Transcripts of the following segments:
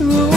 September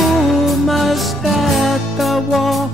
morning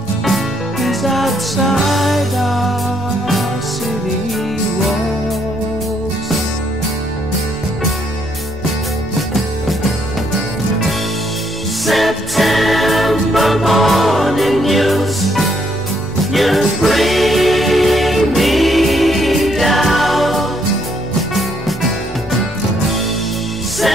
is outside breeze.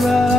Sarah.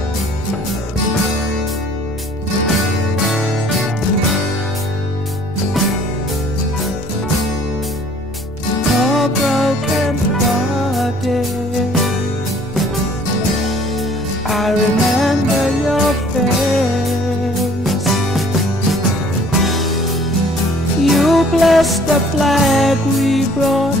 the flag we brought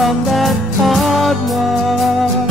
on that hard won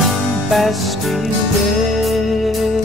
Bastille Day.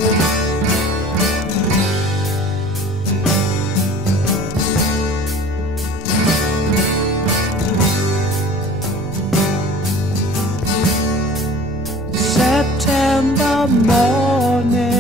September morning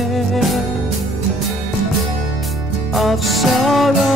of sorrow.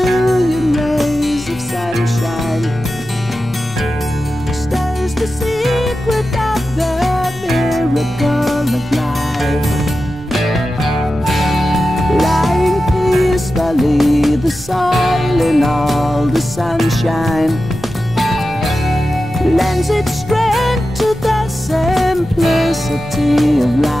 Simplicity of life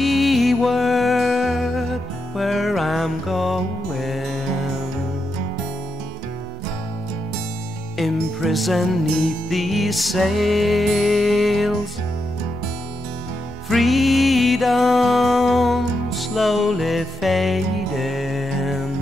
seaward where I'm going. Imprisoned neath these sails, freedom slowly fading.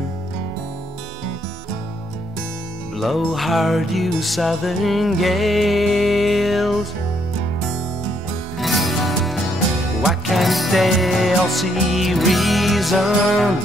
Blow hard, you southern gales. Can't they all see reason?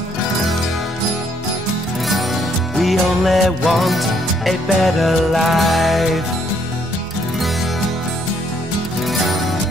We only want a better life.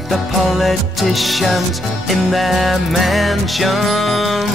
The politicians in their mansions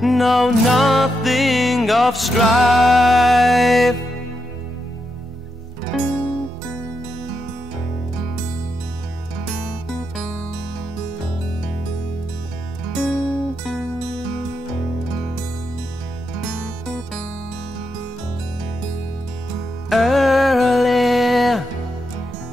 know nothing of strife.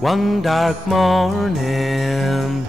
One dark morning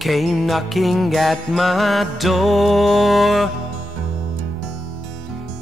came knocking at my door.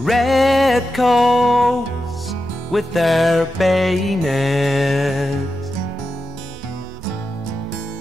Red coats with their bayonets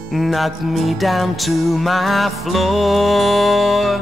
knocked me down to my floor.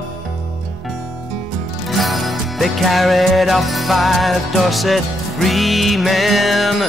They carried off five Dorset freemen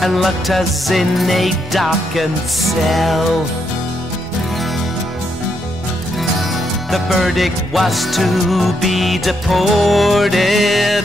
and locked us in a darkened cell. The verdict was to be deported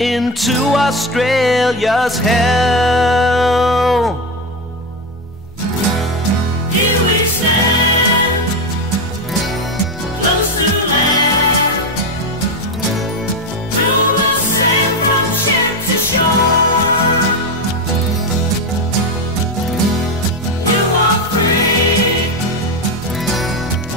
into Australia's hell.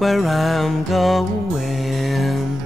Where I'm going.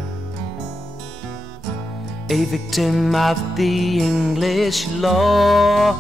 A victim of the English law.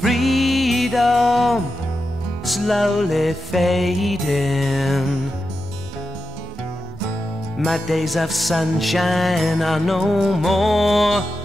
Freedom slowly fading. My days of sunshine are no more.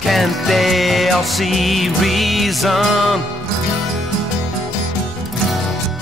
Can't they all see reason?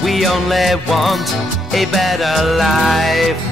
We only want a better life.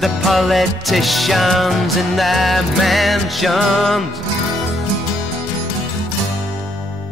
The politicians in their mansions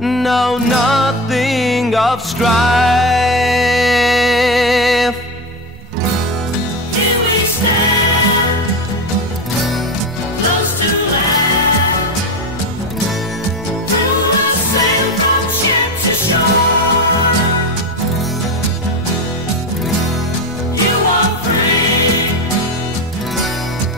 know nothing of strife.